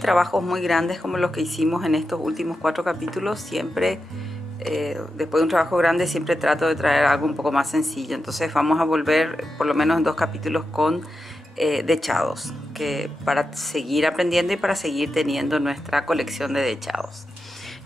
trabajos muy grandes como los que hicimos en estos últimos cuatro capítulos, siempre, eh, después de un trabajo grande, siempre trato de traer algo un poco más sencillo. Entonces vamos a volver por lo menos en dos capítulos con eh, dechados, que para seguir aprendiendo y para seguir teniendo nuestra colección de dechados.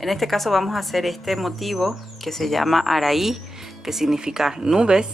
En este caso vamos a hacer este motivo que se llama Araí, que significa nubes.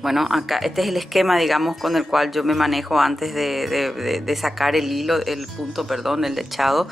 Bueno, acá este es el esquema, digamos, con el cual yo me manejo antes de, sacar el hilo, el punto, perdón, el dechado,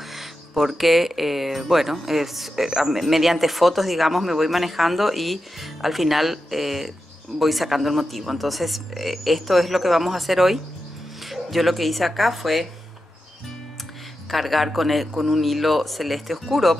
porque, eh, bueno, es, eh, mediante fotos, digamos, me voy manejando y al final eh, voy sacando el motivo. Entonces, esto es lo que vamos a hacer hoy. Yo lo que hice acá fue cargar con, con un hilo celeste oscuro,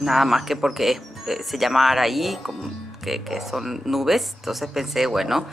nada más que porque se llama Araí, que, son nubes, entonces pensé, bueno,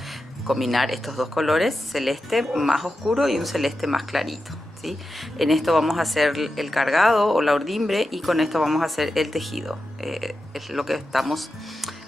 combinar estos dos colores, celeste más oscuro y un celeste más clarito. ¿sí? En esto vamos a hacer el cargado o la ordimbre y con esto vamos a hacer el tejido. Eh, es lo que estamos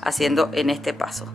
haciendo en este paso.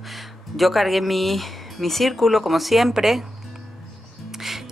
Yo cargué mi, mi círculo como siempre,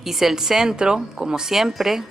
hice el centro como siempre,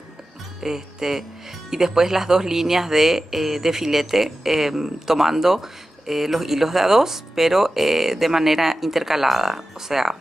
este, y después las dos líneas de, eh, filete em, tomando eh, los hilos de a dos, pero eh, de manera intercalada. O sea,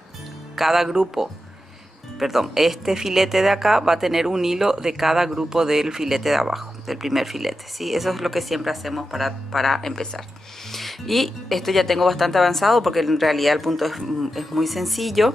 cada grupo, perdón, este filete de acá va a tener un hilo de cada grupo del filete de abajo, del primer filete. ¿sí? Eso es lo que siempre hacemos para, para empezar. Y esto ya tengo bastante avanzado porque en realidad el punto es, es muy sencillo.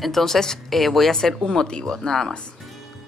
Entonces voy a hacer un motivo, nada más.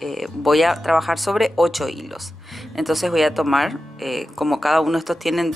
Eh, voy a trabajar sobre 8 hilos. Entonces voy a tomar, eh, como cada uno de estos tienen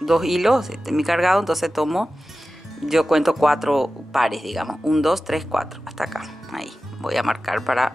dos hilos, este mi cargado, entonces tomo, yo cuento cuatro pares, digamos, 1, 2, 3, 4, hasta acá, ahí, voy a marcar para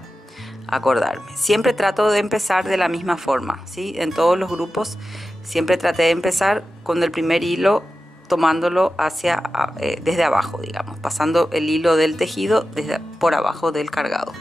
acordarme. Siempre trato de empezar de la misma forma, ¿sí? En todos los grupos siempre traté de empezar con el primer hilo tomándolo hacia eh, desde abajo, digamos, pasando el hilo del tejido desde por abajo del cargado.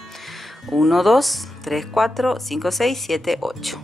1, 2, 3, 4, 5, 6, 7, 8.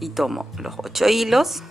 Y tomo los 8 hilos.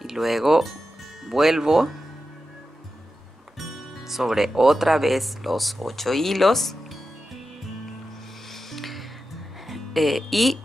Y luego vuelvo sobre otra vez los 8 hilos. Eh, y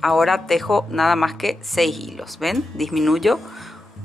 ahora tejo nada más que 6 hilos ven disminuyo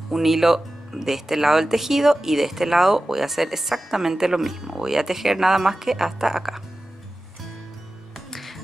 un hilo de este lado del tejido y de este lado voy a hacer exactamente lo mismo. Voy a tejer nada más que hasta acá.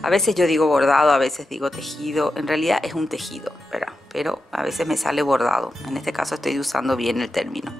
A veces yo digo bordado a veces digo tejido. En realidad es un tejido pero, pero a veces me sale bordado. En este caso estoy usando bien el término.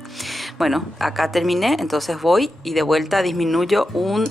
Bueno acá terminé entonces voy y de vuelta disminuyo un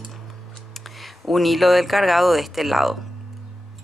un hilo del cargado de este lado.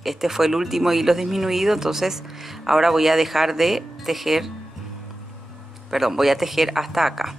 Este fue el último hilo disminuido entonces ahora voy a dejar de tejer perdón, voy a tejer hasta acá.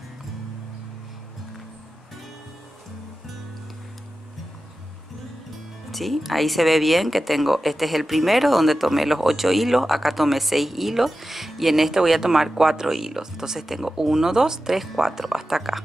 ¿Sí? Ahí se ve bien que tengo, este es el primero donde tomé los 8 hilos, acá tomé 6 hilos y en este voy a tomar 4 hilos. Entonces tengo 1, 2, 3, 4 hasta acá.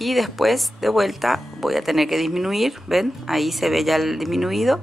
Y después de vuelta voy a tener que disminuir, ven, ahí se ve ya el disminuido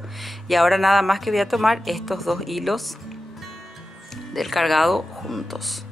y ahora nada más que voy a tomar estos dos hilos del cargado juntos.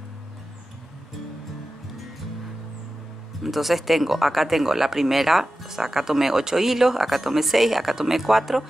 Entonces tengo, acá tengo la primera, o sea, acá tomé 8 hilos, acá tomé 6, acá tomé 4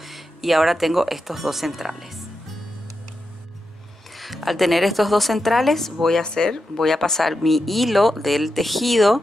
y ahora tengo estos dos centrales. Al tener estos dos centrales voy a hacer, voy a pasar mi hilo del tejido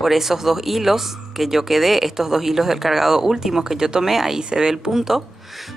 por esos dos hilos que yo quedé, estos dos hilos del cargado últimos que yo tomé, ahí se ve el punto.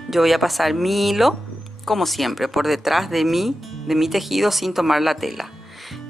Yo voy a pasar mi hilo, como siempre, por detrás de mi, de mi tejido sin tomar la tela.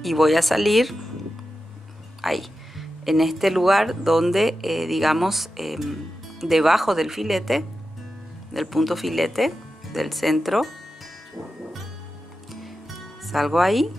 Y voy a salir ahí, en este lugar donde, eh, digamos, em, debajo del filete, del punto filete, del centro. Salgo ahí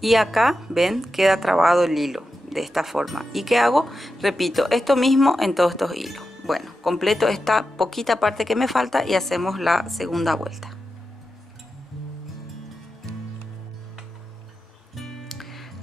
y acá, ven, queda trabado el hilo de esta forma. ¿Y qué hago? Repito esto mismo en todos estos hilos. Bueno, completo esta poquita parte que me falta y hacemos la segunda vuelta.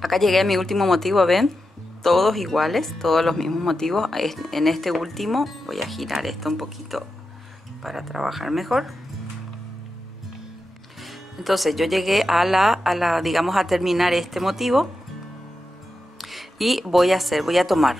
Acá llegué a mi último motivo, ven, todos iguales, todos los mismos motivos. En este último voy a girar esto un poquito para trabajar mejor. Entonces yo llegué a la, a la, digamos, a terminar este motivo y voy a hacer, voy a tomar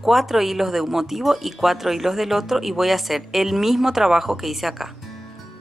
cuatro hilos de un motivo y cuatro hilos del otro y voy a hacer el mismo trabajo que hice acá.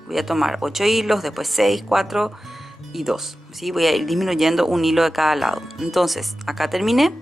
Voy a tomar ocho hilos, después seis, cuatro y dos. ¿sí? Voy a ir disminuyendo un hilo de cada lado. Entonces, acá terminé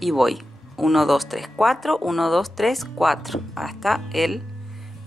y voy 1, 2, 3, 4, 1, 2, 3, 4 hasta el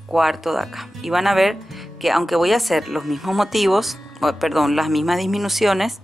cuarto de acá. Y van a ver que aunque voy a hacer los mismos motivos, perdón, las mismas disminuciones,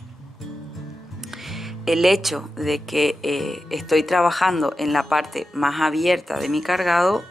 el hecho de que eh, estoy trabajando en la parte más abierta de mi cargado,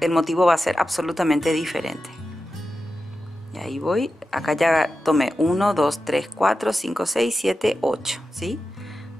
el motivo va a ser absolutamente diferente. Y ahí voy, acá ya tomé 1, 2, 3, 4, 5, 6, 7, 8, ¿sí?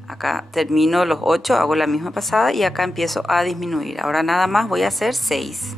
Acá termino los 8, hago la misma pasada y acá empiezo a disminuir. Ahora nada más voy a hacer 6.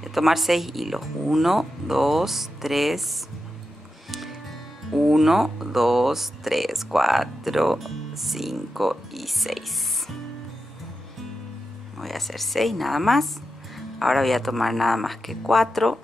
Voy a tomar 6 hilos. 1, 2, 3, 1, 2, 3, 4, 5 y 6. Voy a hacer 6 nada más. Ahora voy a tomar nada más que 4.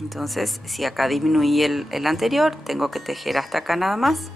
Entonces, si acá disminuí el, anterior, tengo que tejer hasta acá nada más.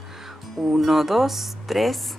1, 2, 3.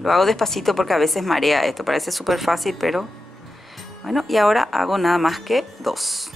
Lo hago despacito porque a veces marea esto. Parece súper fácil, pero bueno. Y ahora hago nada más que 2.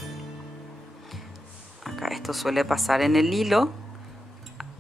Acá esto suele pasar en el hilo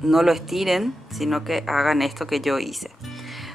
no lo estiren, sino que hagan esto que yo hice.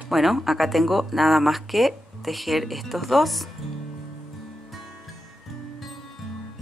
Bueno, acá tengo nada más que tejer estos dos.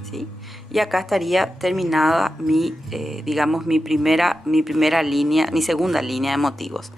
¿Sí? Y acá estaría terminada mi, eh, digamos, mi primera, mi primera línea, mi segunda línea de motivos.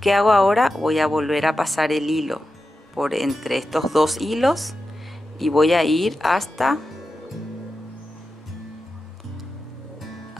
¿Qué hago ahora? Voy a volver a pasar el hilo por entre estos dos hilos y voy a ir hasta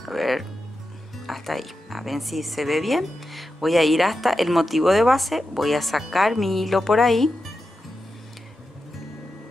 a ver hasta ahí a ver si se ve bien. Voy a ir hasta el motivo de base. Voy a sacar mi hilo por ahí.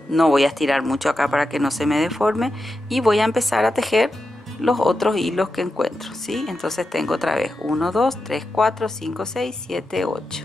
No voy a estirar mucho acá para que no se me deforme. Y voy a empezar a tejer los otros hilos que encuentro ¿sí? entonces tengo otra vez 1 2 3 4 5 6 7 8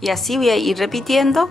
y así voy a ir repitiendo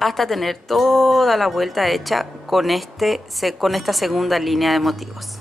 hasta tener toda la vuelta hecha con, este, con esta segunda línea de motivos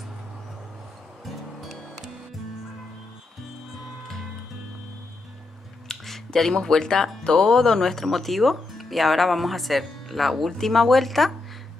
ya dimos vuelta todo nuestro motivo y ahora vamos a hacer la última vuelta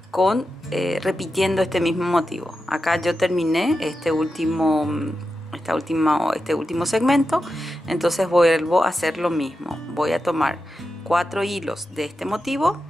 con eh, repitiendo este mismo motivo acá yo terminé este último esta última, este último segmento entonces vuelvo a hacer lo mismo voy a tomar cuatro hilos de este motivo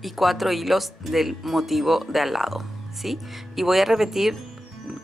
y cuatro hilos del motivo de al lado ¿sí? y voy a repetir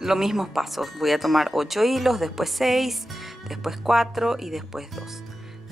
los mismos pasos voy a tomar 8 hilos después 6 después 4 y después 2.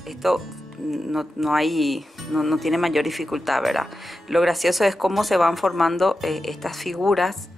Esto no, hay, no, tiene mayor dificultad, ¿verdad? Lo gracioso es cómo se van formando eh, estas figuras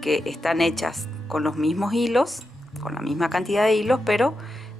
que están hechas con los mismos hilos, con la misma cantidad de hilos, pero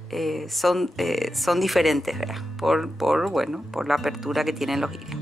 eh, son, eh, son diferentes, ¿verdad? Por, por, bueno, por la apertura que tienen los hilos.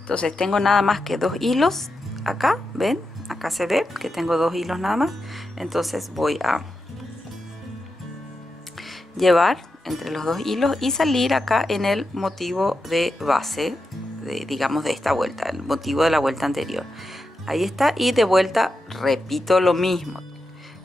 Entonces tengo nada más que dos hilos acá, ¿ven? acá se ve que tengo dos hilos nada más. Entonces voy a llevar entre los dos hilos y salir acá en el motivo de base digamos de esta vuelta el motivo de la vuelta anterior. Ahí está y de vuelta repito lo mismo.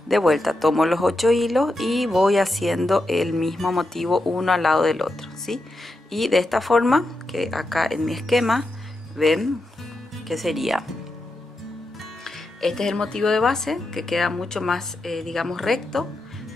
De vuelta tomo los ocho hilos y voy haciendo el mismo motivo uno al lado del otro ¿sí? y de esta forma que acá en mi esquema ven que sería este es el motivo de base que queda mucho más, eh, digamos, recto.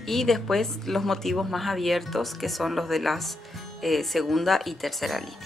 Y después los motivos más abiertos que son los de las eh, segunda y tercera línea.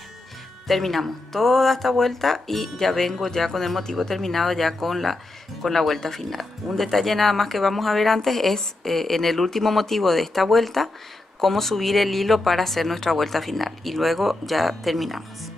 Terminamos toda esta vuelta y ya vengo ya con el motivo terminado ya con la, con la vuelta final. Un detalle nada más que vamos a ver antes es eh, en el último motivo de esta vuelta cómo subir el hilo para hacer nuestra vuelta final y luego ya terminamos.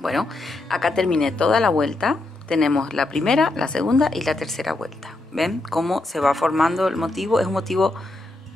Bueno, acá terminé toda la vuelta tenemos la primera, la segunda y la tercera vuelta. ¿Ven cómo se va formando el motivo? Es un motivo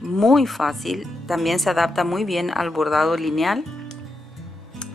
muy fácil, también se adapta muy bien al bordado lineal.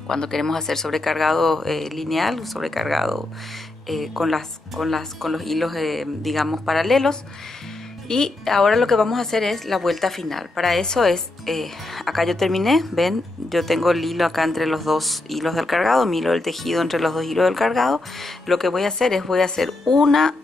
Cuando queremos hacer sobrecargado eh, lineal o sobrecargado eh, con, las, con, las, con los hilos, eh, digamos, paralelos. Y ahora lo que vamos a hacer es la vuelta final. Para eso es, eh, acá yo terminé, ven, yo tengo el hilo acá entre los dos hilos del cargado, mi hilo del tejido entre los dos hilos del cargado. Lo que voy a hacer es, voy a hacer una,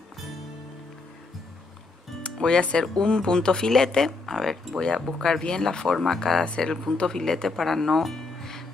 voy a hacer un punto filete. A ver, voy a buscar bien la forma acá de hacer el punto filete para no,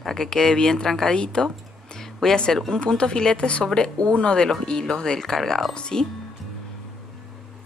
para que quede bien trancadito. Voy a hacer un punto filete sobre uno de los hilos del cargado, ¿sí? sí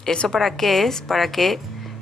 ¿Eso para qué es? Para que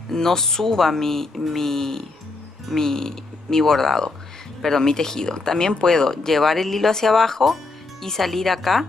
no suba mi, mi, mi, bordado, perdón, mi tejido. También puedo llevar el hilo hacia abajo y salir acá.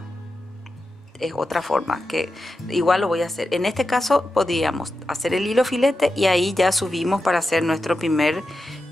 Es otra forma que igual lo voy a hacer. En este caso podríamos hacer el hilo filete y ahí ya subimos para hacer nuestro primer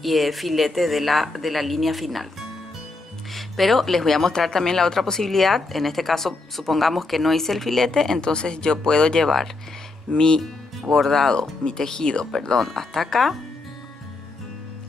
eh, filete de la, de la línea final. Pero les voy a mostrar también la otra posibilidad. En este caso, supongamos que no hice el filete, entonces yo puedo llevar mi bordado, mi tejido, perdón, hasta acá.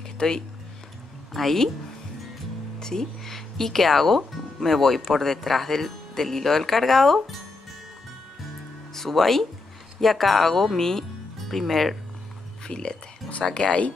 Estoy ahí, ¿sí? ¿Y qué hago? Me voy por detrás del, hilo del cargado, subo ahí y acá hago mi primer filete. O sea que hay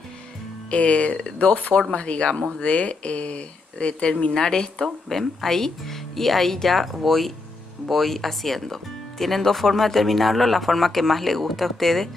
eh, dos formas, digamos, de, eh, de terminar esto, ¿ven? Ahí y ahí ya voy, voy haciendo. Tienen dos formas de terminarlo, la forma que más les gusta a ustedes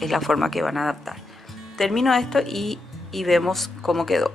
es la forma que van a adaptar. Termino esto y, vemos cómo quedó.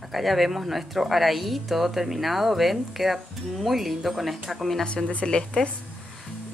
Acá ya vemos nuestro araí todo terminado, ven, queda muy lindo con esta combinación de celestes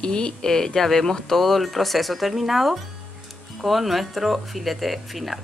y eh, ya vemos todo el proceso terminado con nuestro filete final.